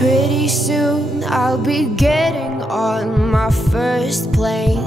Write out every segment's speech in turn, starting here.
Pretty soon I'll be getting on my first plane.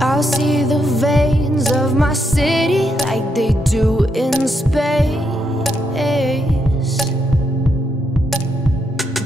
I'll see the veins of my city like they do in space.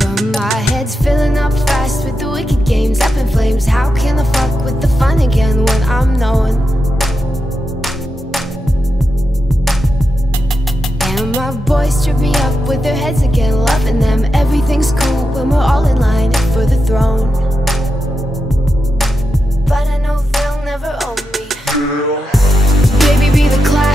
But my head's filling up fast with the wicked games up in flames. How can I fuck with Boys strip me up with their heads again, loving them. Everything's cool when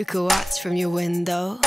you could watch from your window.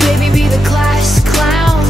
Baby, be the class clown.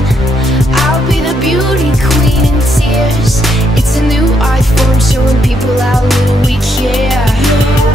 I'll be the beauty queen in tears. It's a new art form showing people how little we care. Yeah.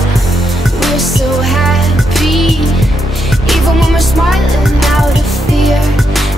We're so happy, even when we're smiling out of fear.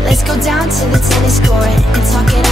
Let's go down to the tennis court and talk it out.